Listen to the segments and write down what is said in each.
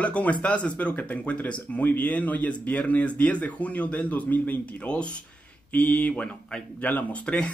Hola, ¿cómo estás? Espero que te encuentres muy bien. Hoy es viernes 10 de junio del 2022 y bueno, ya la mostré.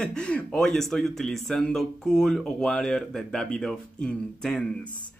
Hoy estoy utilizando Cool Water de Davidoff Intense.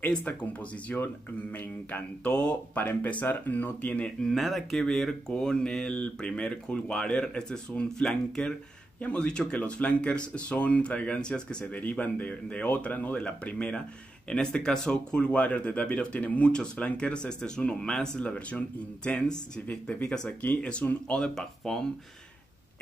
Esta composición me encantó. Para empezar, no tiene nada que ver con el primer Cool Water. Este es un flanker. Ya hemos dicho que los flankers son fragancias que se derivan de, otra, ¿no? De la primera. En este caso, Cool Water de Davidoff tiene muchos flankers. Este es uno más, es la versión Intense. Si te fijas aquí, es un Eau de Parfum.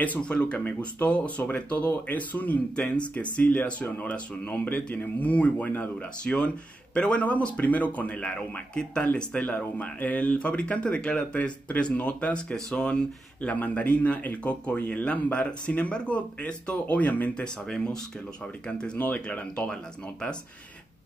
Eso fue lo que me gustó. Sobre todo, es un Intense que sí le hace honor a su nombre. Tiene muy buena duración. Pero bueno, vamos primero con el aroma. ¿Qué tal está el aroma? El fabricante declara tres, notas que son la mandarina, el coco y el ámbar. Sin embargo, esto obviamente sabemos que los fabricantes no declaran todas las notas.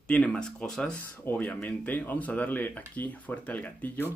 Tiene más cosas, obviamente. Vamos a darle aquí fuerte al gatillo.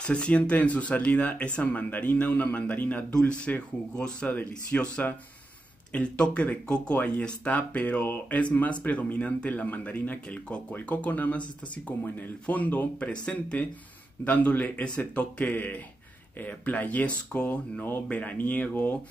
Se siente en su salida esa mandarina, una mandarina dulce, jugosa, deliciosa. El toque de coco ahí está, pero es más predominante la mandarina que el coco. El coco nada más está así como en el fondo, presente, dándole ese toque eh, playesco, ¿no? Veraniego.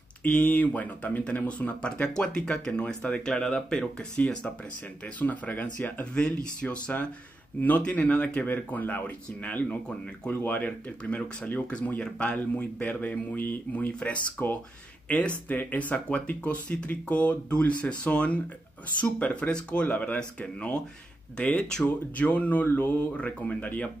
Y bueno, también tenemos una parte acuática que no está declarada, pero que sí está presente. Es una fragancia deliciosa. No tiene nada que ver con la original, ¿no? Con el Cool Water, el primero que salió, que es muy herbal, muy verde, muy, muy fresco. Este es acuático, cítrico, dulce son, súper fresco, la verdad es que no. De hecho, yo no lo recomendaría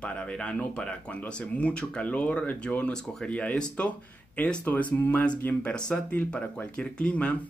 para verano, para cuando hace mucho calor, yo no escogería esto. Esto es más bien versátil para cualquier clima.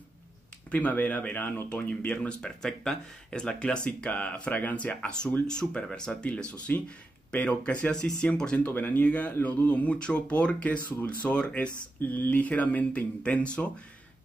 Primavera, verano, otoño, invierno es perfecta. Es la clásica fragancia azul, súper versátil, eso sí. Pero que sea así 100% veraniega, lo dudo mucho porque su dulzor es ligeramente intenso.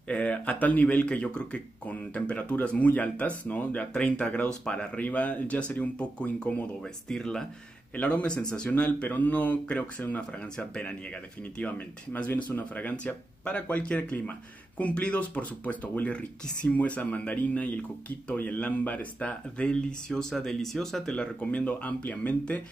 Eh, a tal nivel que yo creo que con temperaturas muy altas, ¿no? De a 30 grados para arriba, ya sería un poco incómodo vestirla. El aroma es sensacional, pero no creo que sea una fragancia veraniega, definitivamente. Más bien es una fragancia para cualquier clima. Cumplidos, por supuesto, huele riquísimo esa mandarina y el coquito y el ámbar. Está deliciosa, deliciosa, te la recomiendo ampliamente.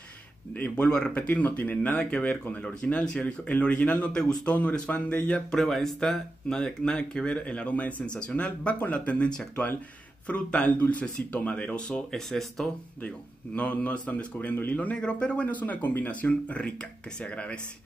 Eh, vuelvo a repetir, no tiene nada que ver con el original. Si el, original no te gustó, no eres fan de ella, prueba esta. Nada, nada que ver, el aroma es sensacional. Va con la tendencia actual frutal, dulcecito, maderoso es esto. Digo, no, no están descubriendo el hilo negro, pero bueno, es una combinación rica que se agradece.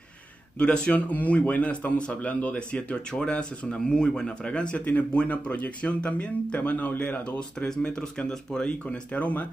Duración muy buena, estamos hablando de 7-8 horas, es una muy buena fragancia, tiene buena proyección también, te van a oler a 2-3 metros que andas por ahí con este aroma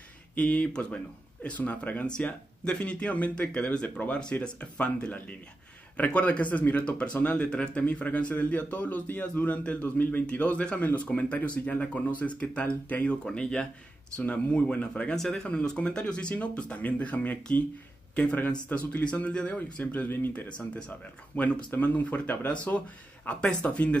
y pues bueno, es una fragancia definitivamente que debes de probar si eres fan de la línea. Recuerda que este es mi reto personal de traerte mi fragancia del día todos los días durante el 2022. Déjame en los comentarios si ya la conoces, qué tal te ha ido con ella. Es una muy buena fragancia. Déjame en los comentarios y si no, pues también déjame aquí qué fragancia estás utilizando el día de hoy. Siempre es bien interesante saberlo. Bueno, pues te mando un fuerte abrazo. Apesta fin de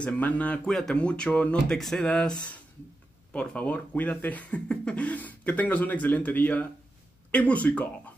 semana. Cuídate mucho, no te excedas. Por favor, cuídate. que tengas un excelente día. Y música.